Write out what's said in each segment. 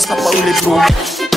ça pas où les.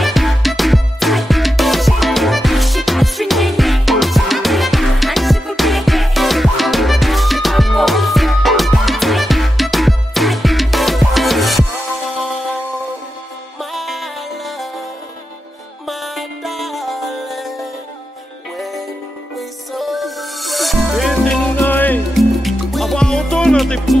the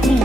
plus